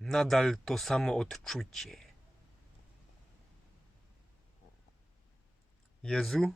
Nadal to samo odczucie. Jezu?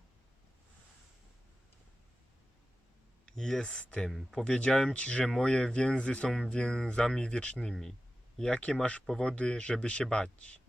Jestem. Powiedziałem ci, że moje więzy są więzami wiecznymi. Jakie masz powody, żeby się bać?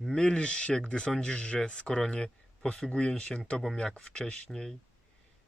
Mylisz się, gdy sądzisz, że skoro nie posługuję się tobą jak wcześniej,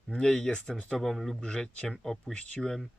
mniej jestem z tobą lub że cię opuściłem,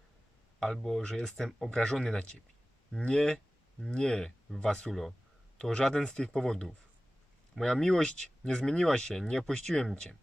albo że jestem obrażony na ciebie. Nie, nie, Wasulo, to żaden z tych powodów. Moja miłość nie zmieniła się, nie opuściłem cię.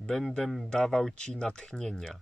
Będę dawał ci natchnienia.